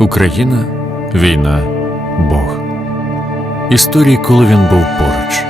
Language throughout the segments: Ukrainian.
Україна, війна, Бог. Історії, коли він був поруч.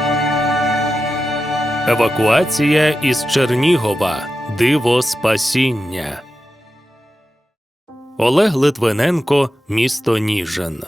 Евакуація із Чернігова. Диво спасіння. Олег Литвиненко, місто Ніжин.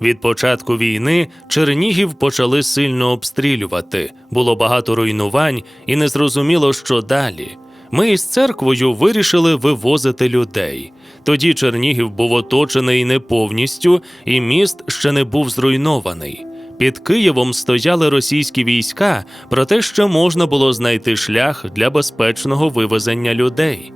Від початку війни Чернігів почали сильно обстрілювати. Було багато руйнувань, і не зрозуміло, що далі. Ми із церквою вирішили вивозити людей. Тоді Чернігів був оточений не повністю, і міст ще не був зруйнований. Під Києвом стояли російські війська, проте ще можна було знайти шлях для безпечного вивезення людей.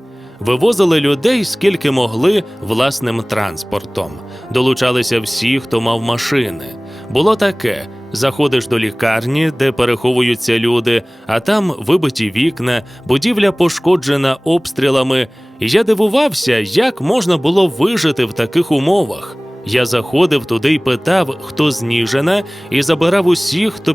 Вивозили людей скільки могли власним транспортом. Долучалися всі, хто мав машини. Було таке: заходиш до лікарні, де переховуються люди, а там вибиті вікна, будівля пошкоджена обстрілами. І я дивувався, як можна було вижити в таких умовах. Я заходив туди й питав, хто з Ніжина, і забирав усіх, хто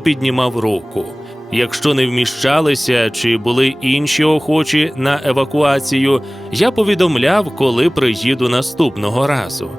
піднімав руку. Якщо не вміщалися чи були інші охочі на евакуацію, я повідомляв, коли приїду наступного разу.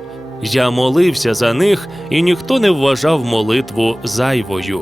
Я молився за них, і ніхто не вважав молитву зайвою.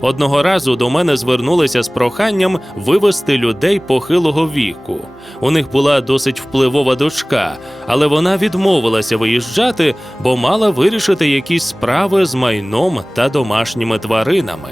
Одного разу до мене звернулися з проханням вивести людей похилого віку. У них була досить впливова дочка, але вона відмовилася виїжджати, бо мала вирішити якісь справи з майном та домашніми тваринами.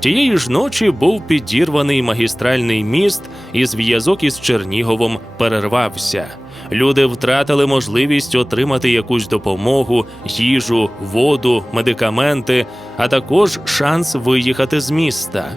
Тієї ж ночі був підірваний магістральний міст, і зв'язок із Черніговом перервався. Люди втратили можливість отримати якусь допомогу, їжу, воду, медикаменти, а також шанс виїхати з міста.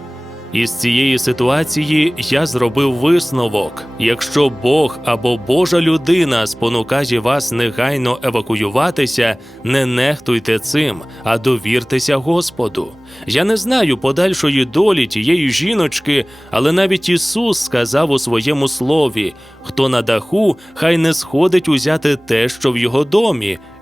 Із цієї ситуації я зробив висновок: якщо Бог або Божа людина спонукає вас негайно евакуюватися, не нехтуйте цим, а довіртеся Господу. Я не знаю подальшої долі тієї жіночки, але навіть Ісус сказав у своєму слові: хто на даху, хай не сходить узяти те, що в його домі.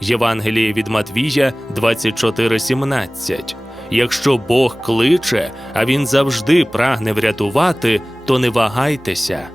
Євангеліє від Матвія 24,17. Якщо Бог кличе, а він завжди прагне врятувати, то не вагайтеся.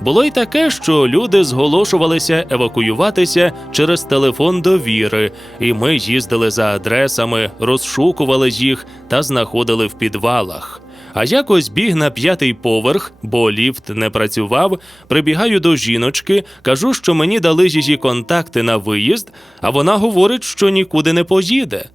Було й таке, що люди зголошувалися евакуюватися через телефон довіри, і ми їздили за адресами, розшукували їх та знаходили в підвалах. А якось біг на п'ятий поверх, бо ліфт не працював. Прибігаю до жіночки, кажу, що мені дали її контакти на виїзд, а вона говорить, що нікуди не поїде.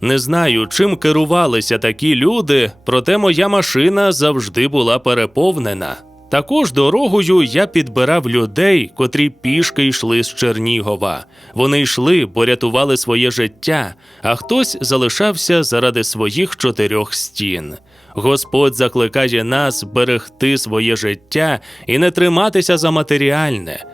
Не знаю, чим керувалися такі люди, проте моя машина завжди була переповнена. Також дорогою я підбирав людей, котрі пішки йшли з Чернігова. Вони йшли, бо рятували своє життя, а хтось залишався заради своїх чотирьох стін. Господь закликає нас берегти своє життя і не триматися за матеріальне.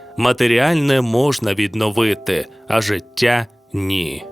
Матеріальне можна відновити, а життя ні.